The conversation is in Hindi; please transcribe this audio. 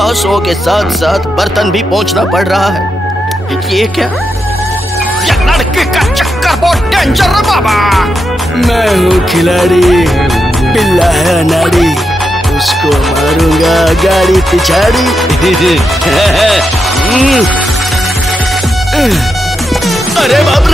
हौसों के साथ साथ बर्तन भी पहुँचना पड़ रहा है। ये क्या? ये लड़के का चक्कर बहुत डेंजर है बाबा। मैं हूँ खिलाड़ी बिल्ला है अनाड़ी। उसको मारूँगा गाड़ी पिछाड़ी। हम्म। अरे बाप